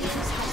Radiant's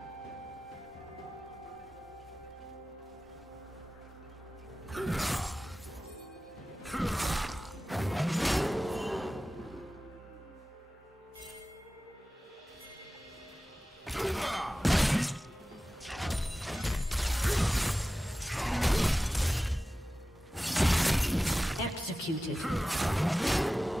Executed.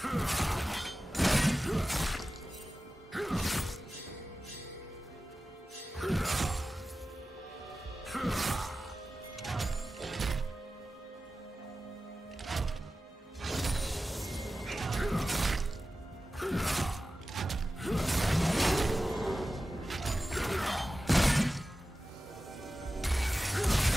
흐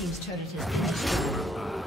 Team's turret has been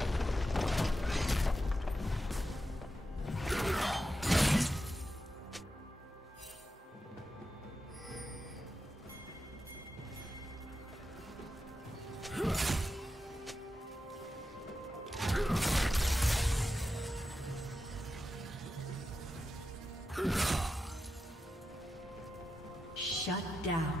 Shut down.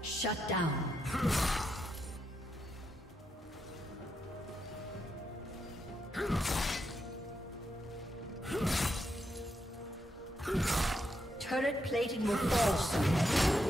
Shut down. Turret plating will fall soon.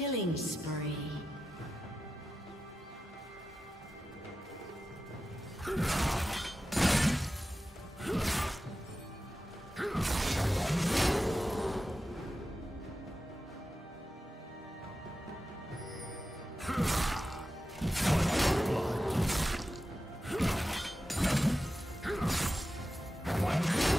Killing spree.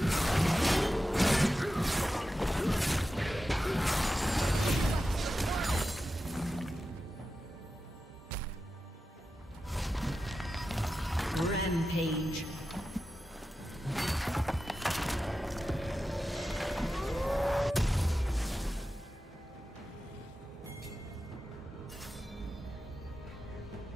Rampage.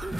Let's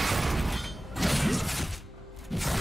go.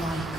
like.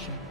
passion.